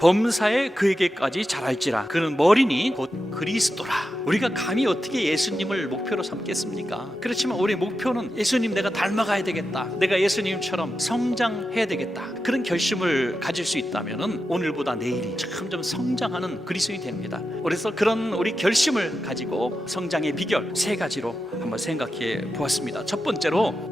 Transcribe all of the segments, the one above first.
범사에 그에게까지 자랄지라. 그는 머리니 곧 그리스도라. 우리가 감히 어떻게 예수님을 목표로 삼겠습니까? 그렇지만 우리의 목표는 예수님 내가 닮아가야 되겠다. 내가 예수님처럼 성장해야 되겠다. 그런 결심을 가질 수 있다면 오늘보다 내일이 점점 성장하는 그리스도인이 됩니다. 그래서 그런 우리 결심을 가지고 성장의 비결 세 가지로 한번 생각해 보았습니다. 첫 번째로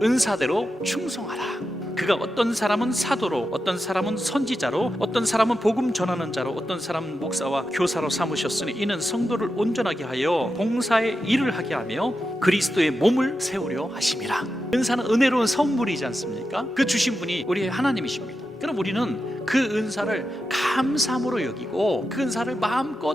은사대로 충성하라 그가 어떤 사람은 사도로, 어떤 사람은 선지자로, 어떤 사람은 복음 전하는 자로, 어떤 사람은 목사와 교사로 삼으셨으니 이는 성도를 온전하게 하여 봉사의 일을 하게 하며 그리스도의 몸을 세우려 하심이라. 은사는 은혜로운 선물이지 않습니까? 그 주신 분이 우리 하나님이십니다. 그럼 우리는 그 은사를 감사함으로 여기고 그 은사를 마음껏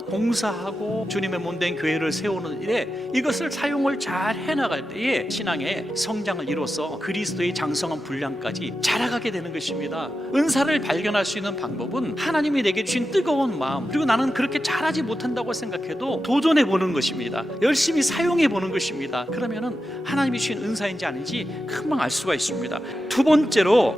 봉사하고 주님의 몸된 교회를 세우는 일에 이것을 사용을 잘 해나갈 때에 신앙의 성장을 이뤄서 그리스도의 장성한 분량까지 자라가게 되는 것입니다. 은사를 발견할 수 있는 방법은 하나님이 내게 주신 뜨거운 마음 그리고 나는 그렇게 잘하지 못한다고 생각해도 도전해 보는 것입니다. 열심히 사용해 보는 것입니다. 그러면은 하나님이 주신 은사인지 아닌지 금방 알 수가 있습니다. 두 번째로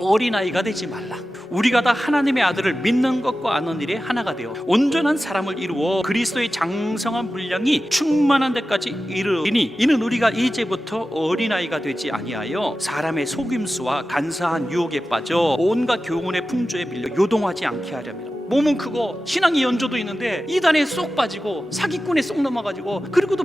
어린아이가 되지 말라. 우리가 다 하나님의 아들을 믿는 것과 아는 일에 하나가 되어 온전한 사람을 이루어 그리스도의 장성한 분량이 충만한 데까지 이르니 이는 우리가 이제부터 어린아이가 되지 아니하여 사람의 속임수와 간사한 유혹에 빠져 온갖 교훈의 풍조에 밀려 요동하지 않게 하려면 몸은 크고 신앙의 연조도 있는데 이단에 쏙 빠지고 사기꾼에 쏙 넘어가지고 그리고도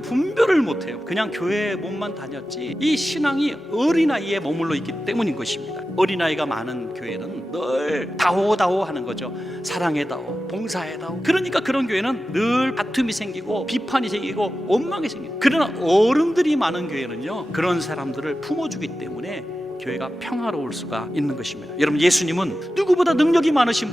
분별을 못해요. 그냥 교회 몸만 다녔지 이 신앙이 어린아이에 머물러 있기 때문인 것입니다. 어린아이가 많은 교회는 늘 다오다오 하는 거죠. 사랑해다오, 봉사해다오. 그러니까 그런 교회는 늘 다툼이 생기고 비판이 생기고 원망이 생기고 그러나 어른들이 많은 교회는요 그런 사람들을 품어주기 때문에 교회가 평화로울 수가 있는 것입니다. 여러분 예수님은 누구보다 능력이 많으신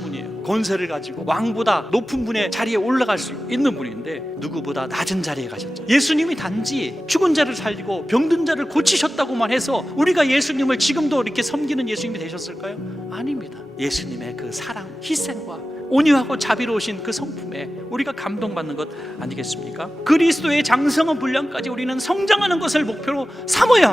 분이에요. 권세를 가지고 왕보다 높은 분의 자리에 올라갈 수 있는 분인데 누구보다 낮은 자리에 가셨죠. 예수님이 단지 죽은 자를 살리고 병든 자를 고치셨다고만 해서 우리가 예수님을 지금도 이렇게 섬기는 예수님이 되셨을까요? 아닙니다. 예수님의 그 사랑, 희생과 온유하고 자비로우신 그 성품에 우리가 감동받는 것 아니겠습니까? 그리스도의 장성한 분량까지 우리는 성장하는 것을 목표로 삼아야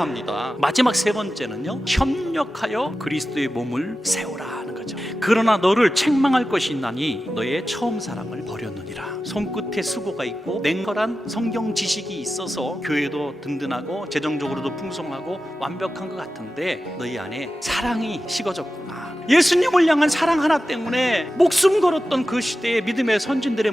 합니다. 마지막 세 번째는요, 협력하여 그리스도의 몸을 세우라 하는 거죠. 그러나 너를 책망할 것이 있나니 너의 처음 사랑을 버렸느니라. 손끝에 수고가 있고 냉철한 성경 지식이 있어서 교회도 든든하고 재정적으로도 풍성하고 완벽한 것 같은데 너희 안에 사랑이 식어졌구나. 예수님을 향한 사랑 하나 때문에 목숨 걸었던 그 시대의 믿음의 선진들의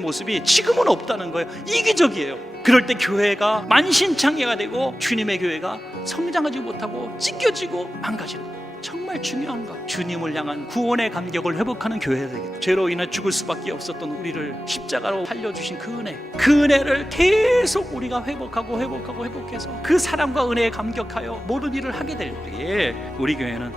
모습이 지금은 없다는 거예요. 이기적이에요. 그럴 때 교회가 만신창이가 되고 주님의 교회가 성장하지 못하고 찢겨지고 망가지는 거예요. 정말 중요한 것. 주님을 향한 구원의 감격을 회복하는 교회가 되겠다. 죄로 인해 죽을 수밖에 없었던 우리를 십자가로 살려주신 그 은혜. 그 은혜를 계속 우리가 회복하고 회복하고 회복해서 그 사랑과 은혜에 감격하여 모든 일을 하게 될 때에 우리 교회는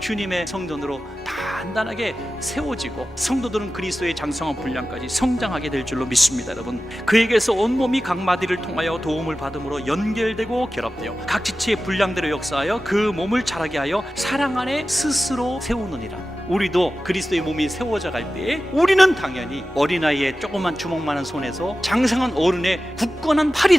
주님의 성전으로 단단하게 세워지고 성도들은 그리스도의 장성한 분량까지 성장하게 될 줄로 믿습니다, 여러분. 그에게서 온몸이 각 마디를 통하여 도움을 받음으로 연결되고 결합되어 각 지체의 분량대로 역사하여 그 몸을 자라게 하여 사랑 안에 스스로 세우느니라. 우리도 그리스도의 몸이 세워져 갈 때에 우리는 당연히 어린아이의 조그만 주먹만한 손에서 장성한 어른의 굳건한 팔이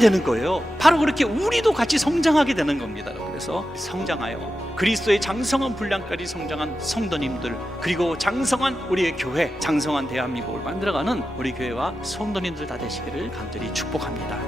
되는 거예요. 바로 그렇게 우리도 같이 성장하게 되는 겁니다. 그래서 성장하여 그리스도의 장성한 분량까지 성장한 성도님들 그리고 장성한 우리의 교회 장성한 대한민국을 만들어가는 우리 교회와 성도님들 다 되시기를 간절히 축복합니다.